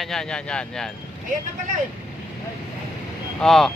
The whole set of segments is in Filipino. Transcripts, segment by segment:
Yan, yan, yan, yan. Ayan na pala eh. Oh.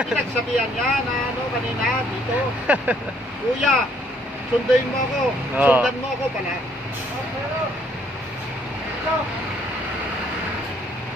Pinagsabihan niya na ano kanina dito. Kuya, sunduin mo ako. Oo. Sundan mo ako pala. Oh.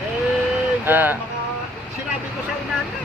Eh, ako maka... Sinabi ko sa unahan maka...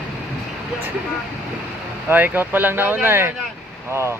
Oh, ikaw pa lang nauna Yan, eh. yan, yan. Oh.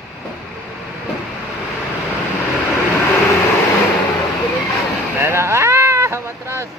Ayan na. Ah! Matras!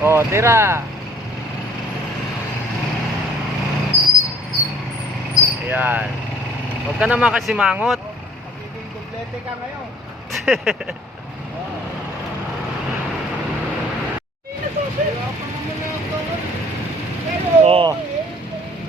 Oh, tira! Ayan. Huwag ka naman kasi mangot. Oh, Magiging dublete ka ngayon. Hirapan naman na ako. Pero, Oh. eh,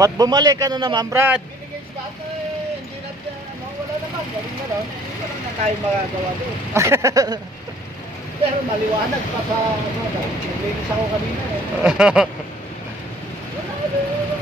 Ba't bumalik ka na naman, Brad? binigay sa bata eh, hindi na ano, wala naman, galing na lang. Wala na tayo magagawa doon. Pero maliwanag pa sa ano, naglinis ako kanina eh. Wala, wala, wala,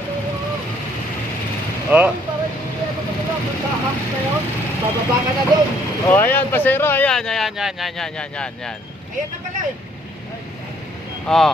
oh. Ano bababa ka na doon. Oh, ayan, pasero. Ayan, ayan, ayan, ayan, ayan, ayan, ayan, ayan. Ayan na pala eh. Oh.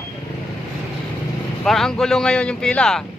Parang ang gulo ngayon yung pila.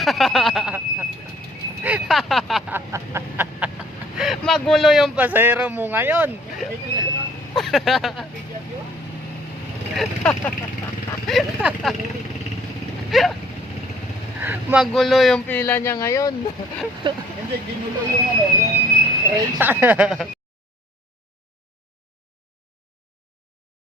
Magulo yung pasahero mo ngayon. Magulo yung pila niya ngayon. Hindi, ginulo yung ano, yung race.